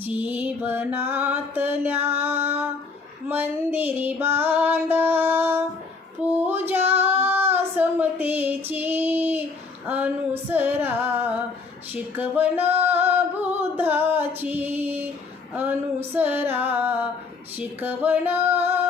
जीवनातल्या मंदिरी बांधा पूजा समतेची अनुसरा शिकवण बुद्धाची अनुसरा शिकवण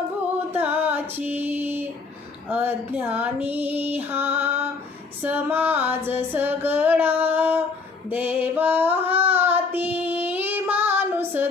बुद्धाची अज्ञानी हा समाज सगळा देवा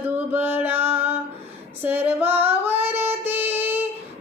दुबळा सर्वावरती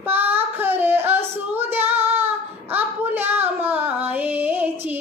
पाखर असू द्या आपल्या मायेची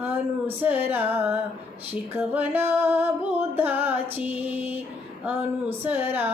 अनुसरा शिकवण बुद्धाची अनुसरा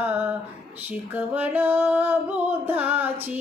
शिकवण बुद्धाची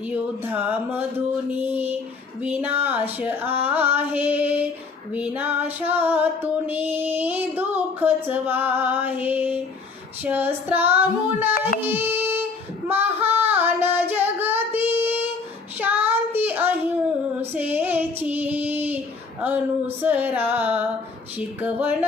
युद्धामधुनी विनाश आहे विनाशातुनी खचवाहे शस्त्राहूनही महान जगती शांती अहिंसेची अनुसरा शिकवण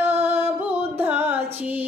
बुद्धाची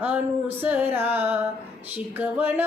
अनुसरा शिकवण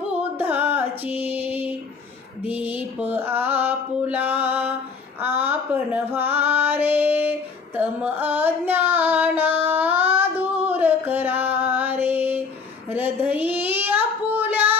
बुद्धाची. दीप आपुला आपण वारे तम अज्ञान तरी आपुल्या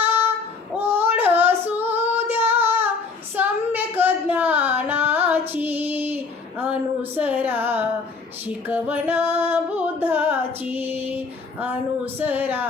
ओढसू द्या सम्यक ज्ञानाची अनुसरा शिकवण बुद्धाची अनुसरा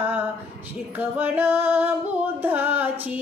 शिकवण बुद्धाची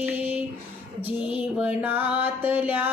जीवनातल्या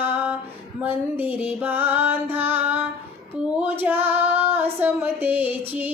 मंदिरी बांधा पूजा समतेची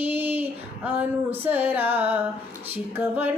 अनुसरा शिकवण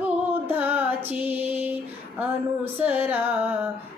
बुद्धाची अनुसरा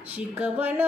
शिकवण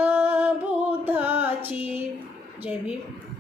बुद्धाची. जय भीम.